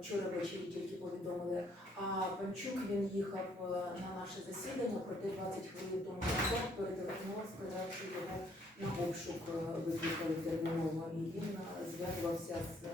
вчора ввечері тільки повідомили. А Панчук він їхав е, на наше засідання, проте 20 хвилин тому назад перетелефонував, сказав, що його на обшук е, викликали терміново, і він е, зв'язувався з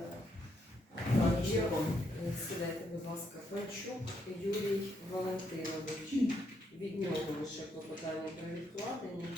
помічником. Сідайте, будь ласка, Панчук Юрій Валентинович. Від нього лише клопотання про відкладення.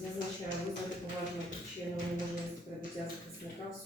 Зазначає визнати поважну причину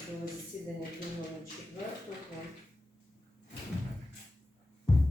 захисника засідання вільного четвертого.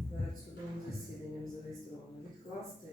Перед судовим засіданням зареєстровано. Відкласти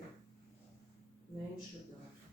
на іншу дату.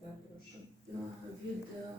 Так, прошу. Е, Від е,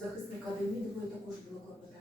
захисника Демідової також було клопотання.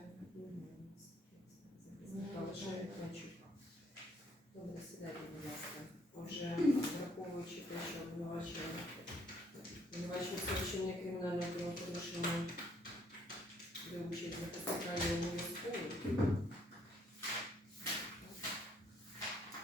Захисника лише Панчука. Добре, сідайте, будь ласка. Отже, враховуючи те, що обвинувачення обвинувачення вчинення кримінального правопорушення для учасника захисника є.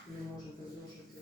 Не може продовжити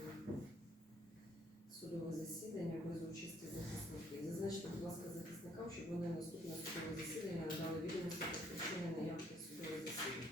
судове засідання без участі захисників. Зазначте, будь ласка, захисникам, щоб вони наступне судове засідання надали відомості про вчинення наявки судове засідання.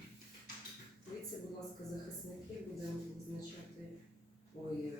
Дивіться, будь ласка, захисники будемо визначати ой.